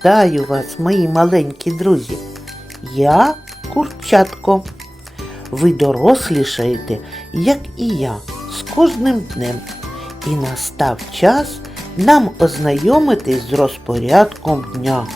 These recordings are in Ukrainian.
Вітаю вас, мої маленькі друзі. Я курчатко. Ви дорослішаєте, як і я, з кожним днем. І настав час нам ознайомитись з розпорядком дня,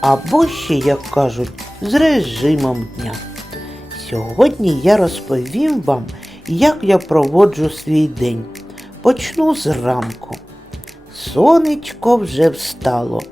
або ще, як кажуть, з режимом дня. Сьогодні я розповім вам, як я проводжу свій день. Почну зранку. Сонечко вже встало.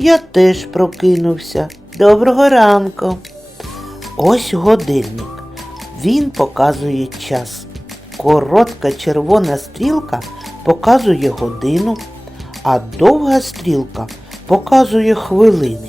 Я теж прокинувся. Доброго ранку. Ось годинник. Він показує час. Коротка червона стрілка показує годину, а довга стрілка показує хвилини.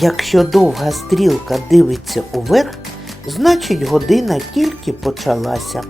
Якщо довга стрілка дивиться уверх, значить година тільки почалася.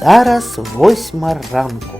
Зараз восьма ранку.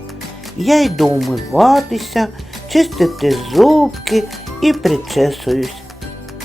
Я йду умиватися, чистити зубки і причесуюсь.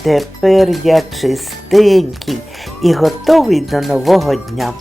Тепер я чистенький і готовий до нового дня.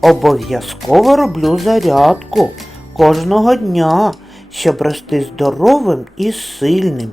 Обов'язково роблю зарядку кожного дня, щоб рости здоровим і сильним.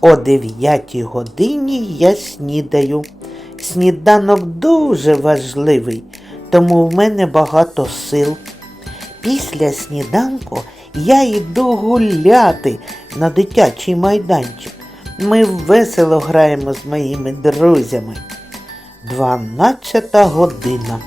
О 9 годині я снідаю. Сніданок дуже важливий, тому в мене багато сил. Після сніданку я йду гуляти на дитячий майданчик. Ми весело граємо з моїми друзями. Дванадцята година.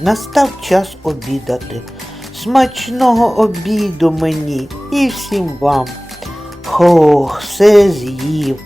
Настав час обідати. Смачного обіду мені і всім вам. Ох, все з'їв.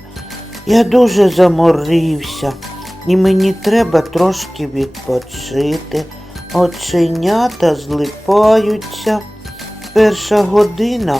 Я дуже заморився, і мені треба трошки відпочити. Оченята злипаються. Перша година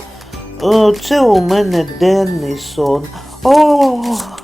це у мене денний сон. Ох,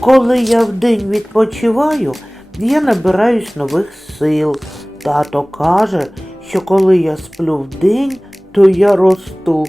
коли я вдень відпочиваю, я набираюсь нових сил. Тато каже, що коли я сплю вдень, то я росту.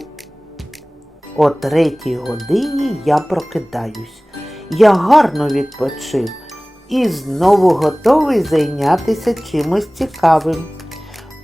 О третій годині я прокидаюсь. Я гарно відпочив і знову готовий зайнятися чимось цікавим.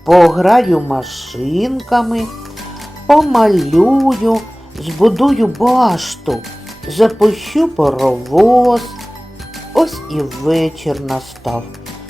Пограю машинками, помалюю, збудую башту, запущу паровоз. Ось і вечір настав.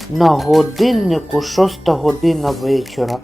На годиннику шоста година вечора.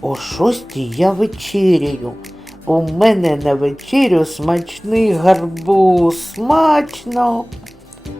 О шостій я вечеряю. У мене на вечерю смачний гарбуз. Смачно.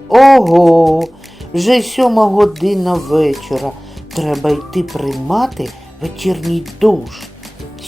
Ого, вже сьома година вечора. Треба йти приймати вечірній душ,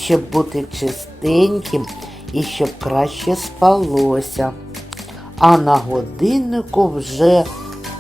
щоб бути чистеньким і щоб краще спалося. А на годиннику вже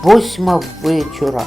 восьма вечора.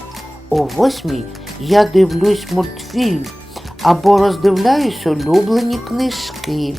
О восьмій я дивлюсь мультфільм або роздивляюсь улюблені книжки.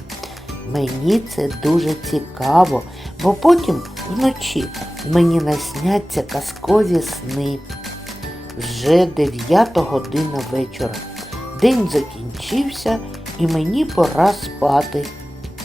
Мені це дуже цікаво, бо потім вночі мені насняться казкові сни. Вже дев'ята година вечора. День закінчився і мені пора спати.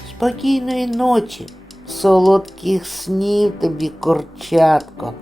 Спокійної ночі, солодких снів тобі, корчатко.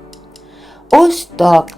Ось так,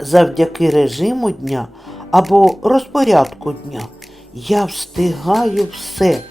завдяки режиму дня або розпорядку дня, я встигаю все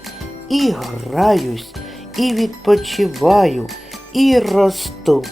і граюсь, і відпочиваю, і росту.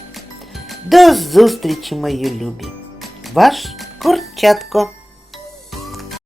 До зустрічі, мої любі! Ваш Курчатко.